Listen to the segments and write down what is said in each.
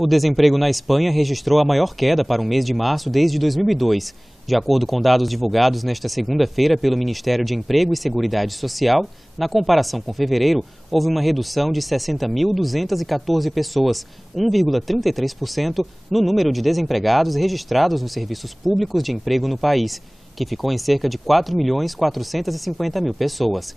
O desemprego na Espanha registrou a maior queda para o mês de março desde 2002. De acordo com dados divulgados nesta segunda-feira pelo Ministério de Emprego e Seguridade Social, na comparação com fevereiro, houve uma redução de 60.214 pessoas, 1,33% no número de desempregados registrados nos serviços públicos de emprego no país, que ficou em cerca de 4 milhões 450 mil pessoas.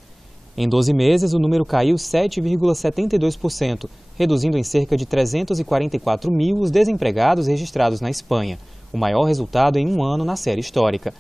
Em 12 meses, o número caiu 7,72%, reduzindo em cerca de 344 mil os desempregados registrados na Espanha, o maior resultado em um ano na série histórica.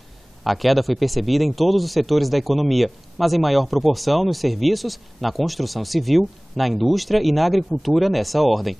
A queda foi percebida em todos os setores da economia, mas em maior proporção nos serviços, na construção civil, na indústria e na agricultura nessa ordem.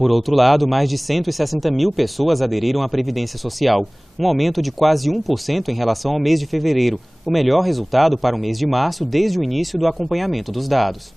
Por outro lado, mais de 160 mil pessoas aderiram à Previdência Social, um aumento de quase 1% em relação ao mês de fevereiro, o melhor resultado para o mês de março desde o início do acompanhamento dos dados.